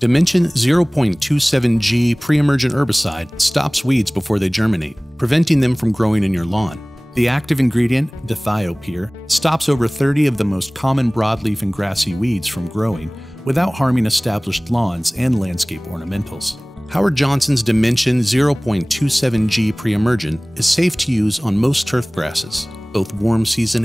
Dimension 0.27G pre-emergent herbicide stops weeds before they germinate, preventing them from growing in your lawn. The active ingredient, dithiopyr, stops over 30 of the most common broadleaf and grassy weeds from growing without harming established lawns and landscape ornamentals. Howard Johnson's Dimension 0.27G pre-emergent is safe to use on most turf grasses, both warm season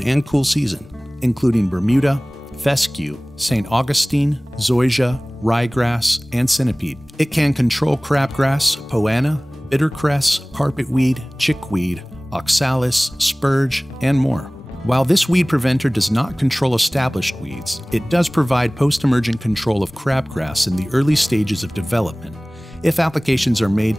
and cool season, including Bermuda, fescue, St. Augustine, zoysia, ryegrass, and centipede. It can control crabgrass, poa annua, bittercress, carpetweed, chickweed, oxalis, spurge, and more. While this weed preventer does not control established weeds, it does provide post-emergent control of crabgrass in the early stages of development if applications are made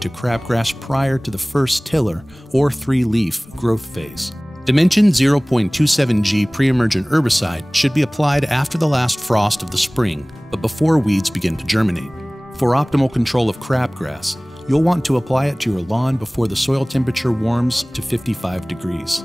to crabgrass prior to the first tiller or three-leaf growth phase. Dimension 0.27G pre-emergent herbicide should be applied after the last frost of the spring, but before weeds begin to germinate. For optimal control of crabgrass, you'll want to apply it to your lawn before the soil temperature warms to 55 degrees.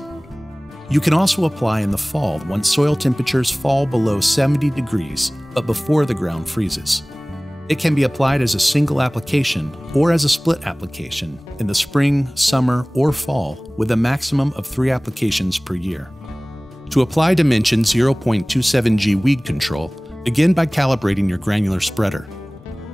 You can also apply in the fall once soil temperatures fall below 70 degrees, but before the ground freezes. It can be applied as a single application or as a split application in the spring, summer, or fall with a maximum of three applications per year. To apply Dimension 0.27G weed control, begin by calibrating your granular spreader.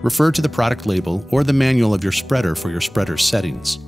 Refer to the product label or the manual of your spreader for your spreader's settings.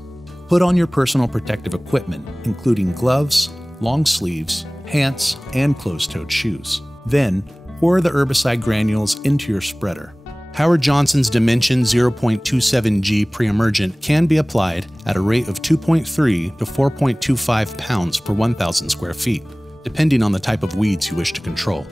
Put on your personal protective equipment, including gloves, long sleeves, pants, and closed-toed shoes. Then, pour the herbicide granules into your spreader. Howard Johnson's Dimension 0.27G pre-emergent can be applied at a rate of 2.3 to 4.25 pounds per 1,000 square feet, depending on the type of weeds you wish to control.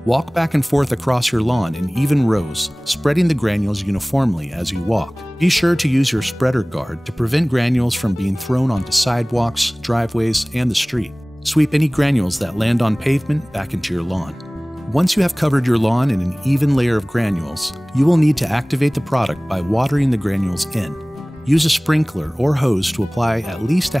Walk back and forth across your lawn in even rows, spreading the granules uniformly as you walk. Be sure to use your spreader guard to prevent granules from being thrown onto sidewalks, driveways, and the street. Sweep any granules that land on pavement back into your lawn. Once you have covered your lawn in an even layer of granules, you will need to activate the product by watering the granules in. Use a sprinkler or hose to apply at least a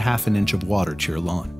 half an inch of water to your lawn.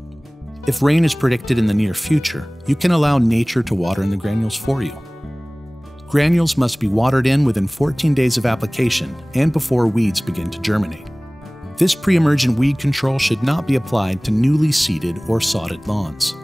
If rain is predicted in the near future, you can allow nature to water in the granules for you. Granules must be watered in within 14 days of application and before weeds begin to germinate. This pre-emergent weed control should not be applied to newly seeded or sodded lawns.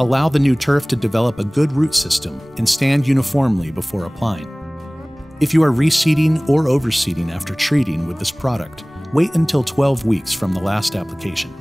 Allow the new turf to develop a good root system and stand uniformly before applying. If you are reseeding or overseeding after treating with this product, wait until 12 weeks from the last application.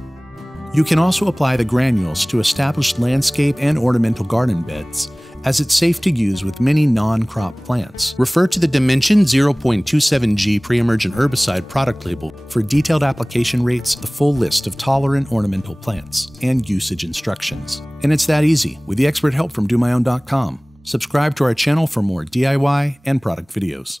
You can also apply the granules to established landscape and ornamental garden beds, as it's safe to use with many non-crop plants. Refer to the Dimension 0.27G pre-emergent herbicide product label for detailed application rates, the full list of tolerant ornamental plants, and usage instructions. And it's that easy with the expert help from DoMyOwn.com. Subscribe to our channel for more DIY and product videos.